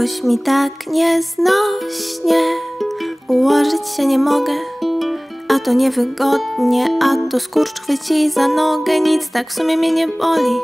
Jakoś mi tak nieznośnie. Ułożyć się nie mogę. A to niewygodnie A to skurcz chwyci za nogę. Nic tak w sumie mnie nie boli.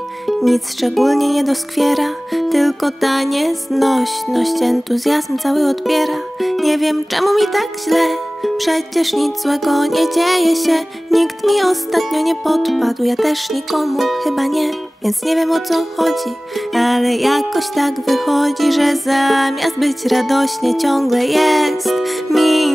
Nic szczególnie nie doskwiera. Tylko ta nieznośność Entuzjazm cały odbiera. Nie wiem czemu mi tak źle Przecież nic złego nie dzieje się. Nikt mi ostatnio nie podpadł. Ja też nikomu chyba nie Więc nie wiem o co chodzi. Ale jakoś tak wychodzi Że zamiast być radośnie Ciągle jest mi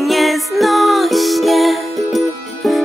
nieznośnie.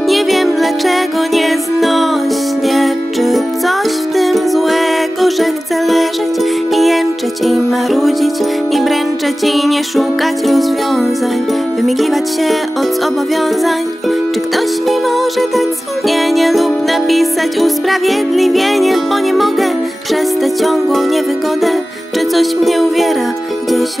Nie wiem dlaczego nieznośnie. Czy coś w tym złego Że chcę leżeć i jęczeć I marudzić i bręczeć I nie szukać rozwiązań Wymigiwać się od zobowiązań. Czy ktoś mi może dać zwolnienie Lub napisać usprawiedliwienie? Bo nie mogę przez tę ciągłą niewygodę. Czy coś mnie uwiera? Gdzieś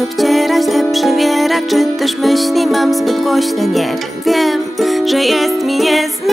obciera, źle przywiera? Czy też myśli mam zbyt głośne? Nie wiem, wiem, że jest mi nieznośnie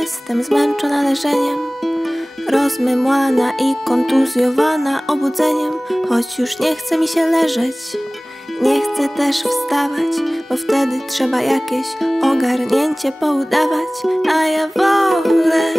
Jestem zmęczona leżeniem. Rozmymłana i kontuzjowana obudzeniem. Choć już nie chce mi się leżeć Nie chcę też wstawać Bo wtedy trzeba jakieś ogarnięcie poudawać. A ja wolę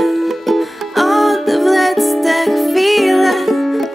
odwlec tę chwilę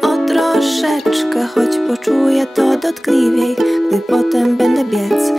O troszeczkę, choć poczuję to dotkliwiej Gdy potem będę biec,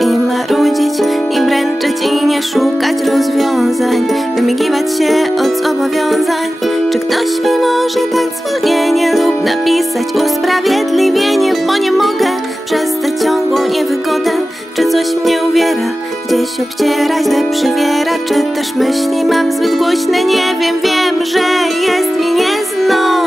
I marudzić i bręczeć i nie szukać rozwiązań Wymigiwać się od zobowiązań. Czy ktoś mi może dać zwolnienie lub napisać? Usprawiedliwienie Bo nie mogę przez ciągłą niewygodę. Czy coś mnie uwiera, gdzieś obciera, źle przywiera? Czy też myśli mam zbyt głośne, nie wiem, wiem, że jest mi nieznośnie